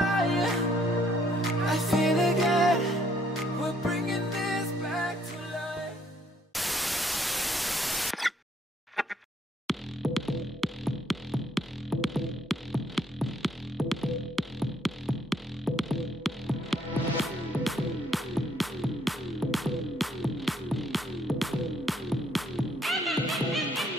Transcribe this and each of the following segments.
I feel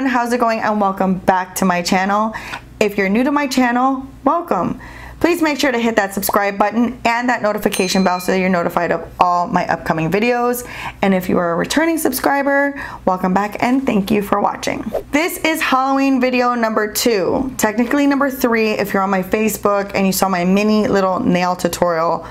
everyone, how's it going and welcome back to my channel. If you're new to my channel, welcome. Please make sure to hit that subscribe button and that notification bell so that you're notified of all my upcoming videos. And if you are a returning subscriber, welcome back and thank you for watching. This is Halloween video number two, technically number three if you're on my Facebook and you saw my mini little nail tutorial.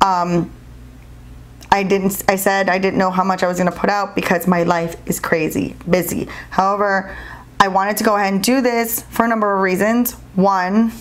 Um, I didn't I said I didn't know how much I was going to put out because my life is crazy busy. However, I wanted to go ahead and do this for a number of reasons. One,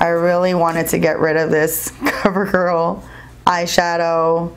I really wanted to get rid of this CoverGirl eyeshadow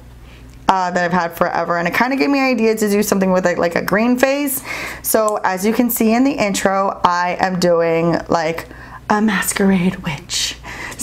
uh, that I've had forever and it kind of gave me an idea to do something with like, like a green face. So as you can see in the intro, I am doing like a masquerade witch.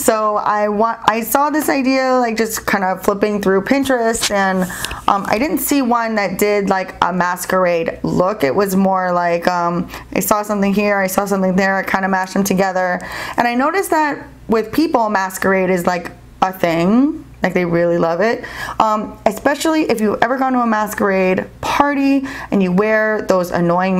So I want I saw this idea like just kind of flipping through Pinterest and um, I didn't see one that did like a masquerade look. It was more like um, I saw something here, I saw something there, I kind of mashed them together. And I noticed that with people, masquerade is like a thing like they really love it um, especially if you've ever gone to a masquerade party and you wear those annoying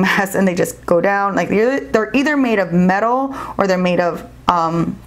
masks and they just go down like they're, either made of metal or they're made of um,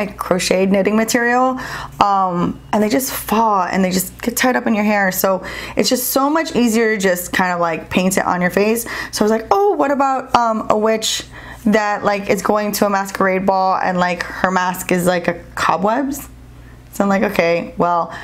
like crocheted knitting material um, and they just fall and they just get tied up in your hair. So it's just so much easier to just kind of like paint it on your face. So I was like oh what about um, a witch that like is going to a masquerade ball and like her mask is like a cobwebs? So I'm like, okay, well,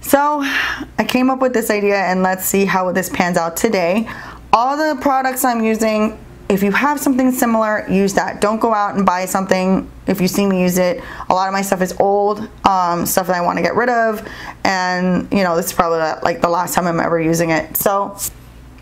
so I came up with this idea and let's see how this pans out today. All the products I'm using, if you have something similar, use that. Don't go out and buy something if you see me use it. A lot of my stuff is old, um, stuff that I want to get rid of. And, you know, this is probably like the last time I'm ever using it. So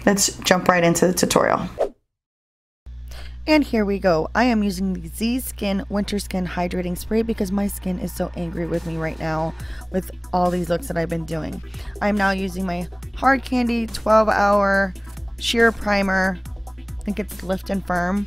let's jump right into the tutorial. And here we go. I am using the Z Skin Winter Skin Hydrating Spray because my skin is so angry with me right now with all these looks that I've been doing. I'm now using my Hard Candy 12 Hour Sheer Primer. Think it's Lift and Firm.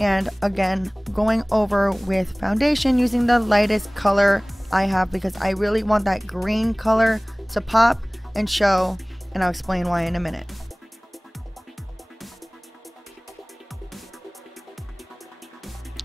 And again, going over with foundation using the lightest color I have because I really want that green color to pop and show. And I'll explain why in a minute.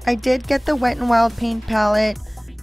I did get the Wet n Wild paint palette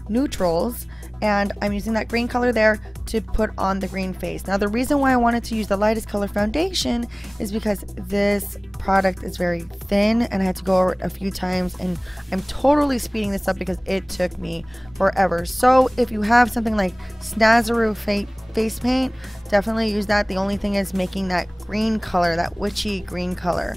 neutrals and I'm using that green color there to put on the green face. Now the reason why I wanted to use the lightest color foundation is because this product is very thin and I had to go over it a few times and I'm totally speeding this up because it took me forever. So if you have something like Snazaroo face paint, definitely use that. The only thing is making that green color, that witchy green color.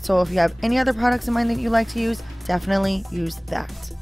So if you have any other products in mind that you like to use, definitely use that.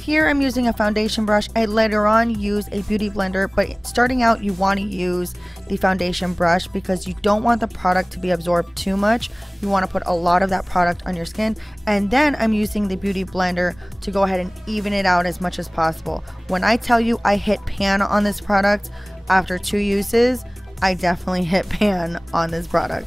Here I'm using a foundation brush. I later on use a beauty blender, but starting out you want to use the foundation brush because you don't want the product to be absorbed too much. You want to put a lot of that product on your skin. And then I'm using the beauty blender to go ahead and even it out as much as possible. When I tell you I hit pan on this product after two uses, I definitely hit pan on this product.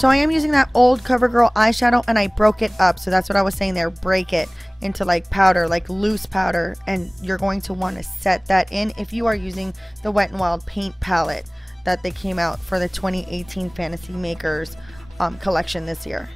So I am using that old CoverGirl eyeshadow and I broke it up. So that's what I was saying there, break it into like powder, like loose powder. And you're going to want to set that in if you are using the Wet n Wild paint palette that they came out for the 2018 Fantasy Makers um, collection this year.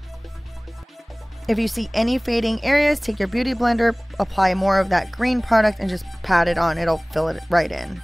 If you see any fading areas, take your beauty blender, apply more of that green product and just pat it on. It'll fill it right in.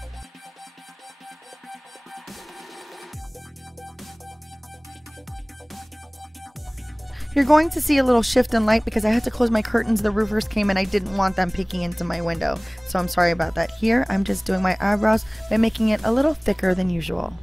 You're going to see a little shift in light because I had to close my curtains. The roofers came and I didn't want them peeking into my window. So I'm sorry about that. Here, I'm just doing my eyebrows by making it a little thicker than usual.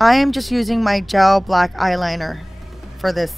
I am just using my gel black eyeliner for this.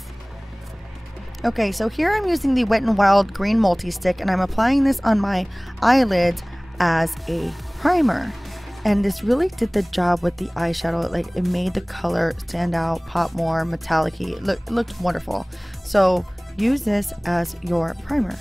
Okay, so here I'm using the Wet n Wild Green Multi-Stick and I'm applying this on my eyelids as a primer and this really did the job with the eyeshadow. Like it made the color stand out pop more metallic it, look, it looked wonderful. So use this as your primer.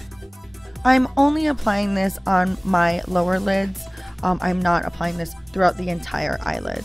I'm only applying this on my lower lids. Um, I'm not applying this throughout the entire eyelid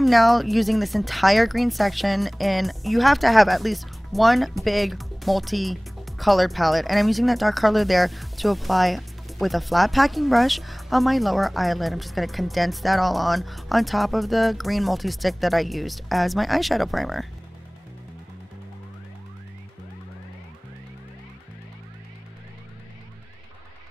am now using this entire green section and you have to have at least one big multi colored palette and I'm using that dark color there to apply with a flat packing brush on my lower eyelid. I'm just going to condense that all on on top of the green multi-stick that I used as my eyeshadow primer.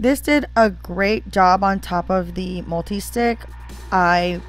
This did a great job on top of the multi-stick. I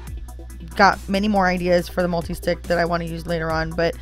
got many more ideas for the multi-stick that I want to use later on, but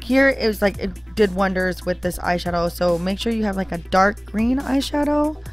here it was like it did wonders with this eyeshadow. So make sure you have like a dark green eyeshadow.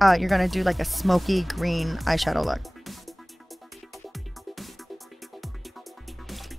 Uh, you're gonna do like a smoky green eyeshadow look.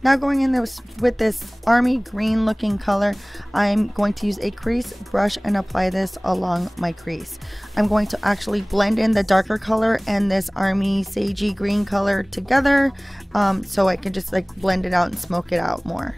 Now going in this, with this army green looking color, I'm going to use a crease brush and apply this along my crease. I'm going to actually blend in the darker color and this army sagey green color together um, so I can just like blend it out and smoke it out more.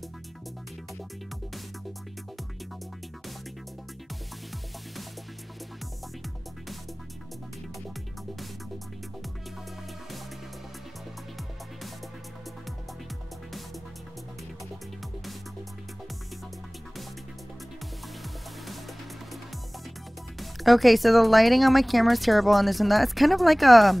Okay, so the lighting on my camera is terrible on this and that. It's kind of like a,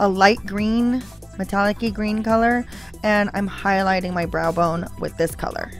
a light green, metallic green color. And I'm highlighting my brow bone with this color.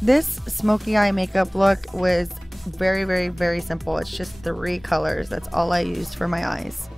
This smoky eye makeup look was very, very, very simple. It's just three colors. That's all I used for my eyes.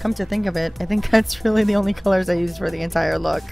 Come to think of it, I think that's really the only colors I used for the entire look.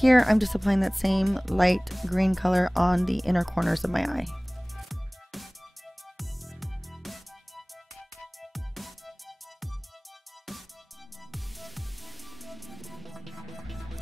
Here, I'm just applying that same light green color on the inner corners of my eye.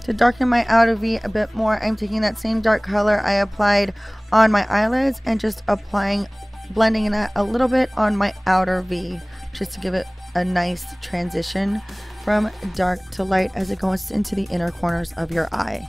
To darken my outer V a bit more, I'm taking that same dark color I applied on my eyelids and just applying, blending that a little bit on my outer V, just to give it a nice transition from dark to light as it goes into the inner corners of your eye.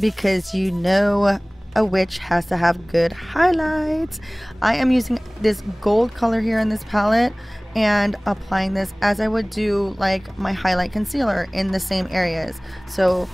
Because you know a witch has to have good highlights. I am using this gold color here in this palette and applying this as I would do like my highlight concealer in the same areas. So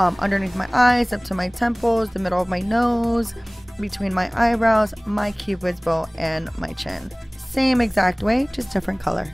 um, underneath my eyes, up to my temples, the middle of my nose, between my eyebrows, my cupid's bow, and my chin. Same exact way, just different color.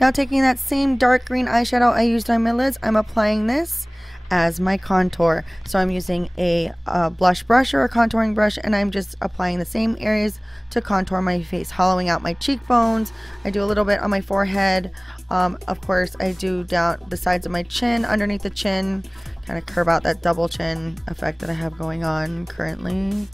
Now taking that same dark green eyeshadow I used on my lids, I'm applying this as my contour. So I'm using a, a blush brush or a contouring brush and I'm just applying the same areas to contour my face, hollowing out my cheekbones. I do a little bit on my forehead. Um, of course, I do down the sides of my chin, underneath the chin, kind of curve out that double chin effect that I have going on currently.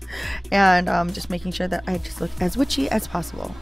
and um, just making sure that I just look as witchy as possible.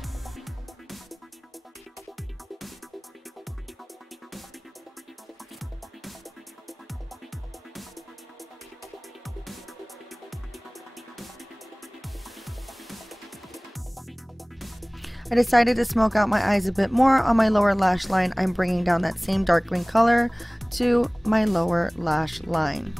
I decided to smoke out my eyes a bit more on my lower lash line. I'm bringing down that same dark green color to my lower lash line.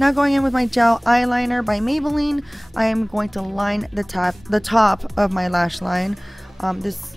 Now going in with my gel eyeliner by Maybelline, I am going to line the top the top of my lash line. Um, this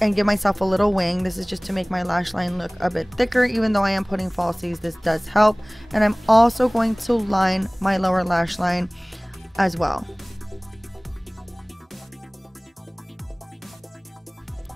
and give myself a little wing. This is just to make my lash line look a bit thicker. Even though I am putting falsies, this does help. And I'm also going to line my lower lash line as well.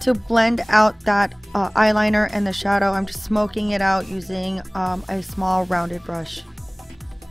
To blend out that uh, eyeliner and the shadow, I'm just smoking it out using um, a small rounded brush.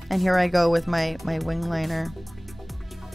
And here I go with my, my wing liner.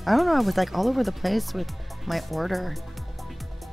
I don't know, I was like all over the place with my order.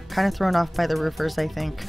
Kind of thrown off by the roofers, I think.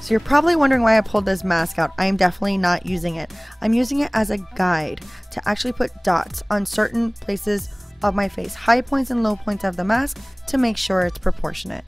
so you're probably wondering why I pulled this mask out. I am definitely not using it. I'm using it as a guide to actually put dots on certain places of my face, high points and low points of the mask to make sure it's proportionate.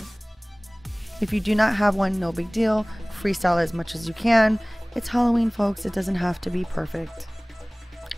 If you do not have one, no big deal. Freestyle as much as you can. It's Halloween, folks. It doesn't have to be perfect.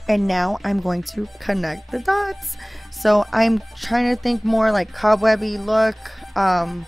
And now I'm going to connect the dots. So I'm trying to think more like cobwebby look. Um,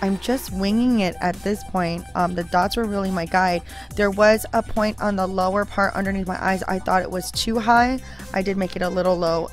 I'm just winging it at this point. Um, the dots were really my guide. There was a point on the lower part underneath my eyes. I thought it was too high. I did make it a little low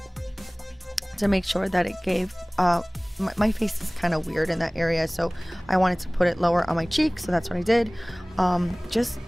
to make sure that it gave uh, my, my, face is kind of weird in that area so I wanted to put it lower on my cheek so that's what I did. Um, just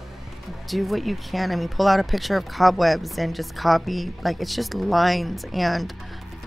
do what you can. I mean pull out a picture of cobwebs and just copy like it's just lines and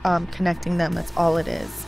um, connecting them that's all it is.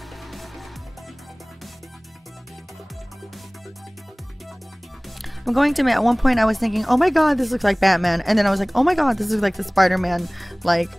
I'm going to admit, at one point I was thinking, oh my god, this looks like Batman. And then I was like, oh my god, this looks like the Spider Man, like,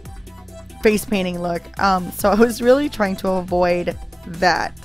face painting look. Um, so I was really trying to avoid that.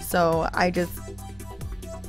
So I just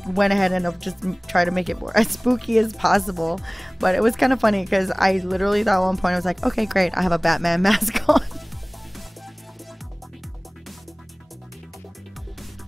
went ahead and just tried to make it more as spooky as possible. But it was kind of funny because I literally thought at one point I was like, okay, great, I have a Batman mask on.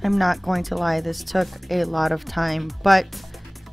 I'm not going to lie, this took a lot of time, but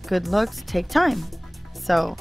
good looks take time. So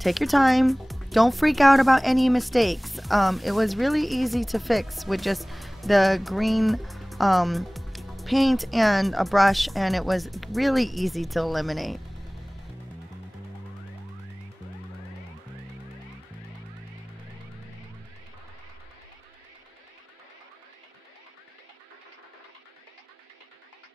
take your time, don't freak out about any mistakes. Um, it was really easy to fix with just the green um, paint and a brush and it was really easy to eliminate.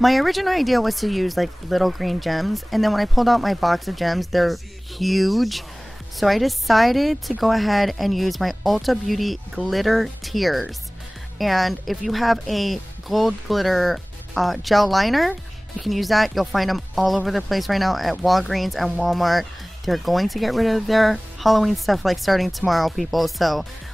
My original idea was to use like little green gems, and then when I pulled out my box of gems, they're huge. So I decided to go ahead and use my Ulta Beauty Glitter Tears. And if you have a gold glitter uh, gel liner, you can use that. You'll find them all over the place right now at Walgreens and Walmart. They're going to get rid of their Halloween stuff like starting tomorrow, people. So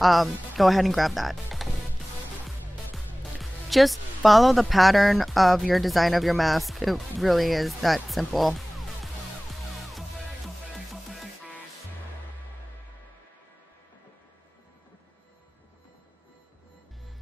um, go ahead and grab that. Just follow the pattern of your design of your mask. It really is that simple.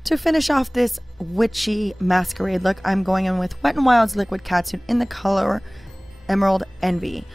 To finish off this witchy masquerade look, I'm going in with Wet n Wild's Liquid Catsuit in the color Emerald Envy.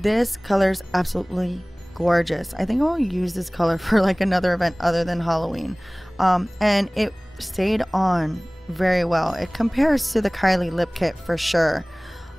This color is absolutely gorgeous. I think I'll use this color for like another event other than Halloween. Um, and it stayed on very well. It compares to the Kylie lip kit for sure.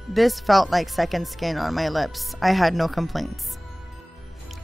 This felt like second skin on my lips. I had no complaints.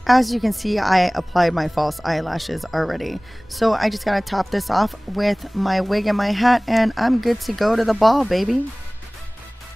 As you can see, I applied my false eyelashes already. So I just gotta top this off with my wig and my hat and I'm good to go to the ball, baby.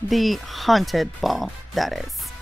The haunted ball, that is.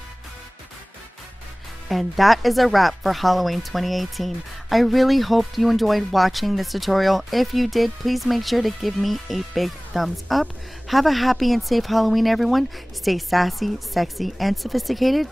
And that is a wrap for Halloween 2018. I really hope you enjoyed watching this tutorial. If you did, please make sure to give me a big thumbs up. Have a happy and safe Halloween, everyone. Stay sassy, sexy, and sophisticated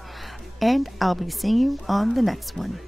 and I'll be seeing you on the next one.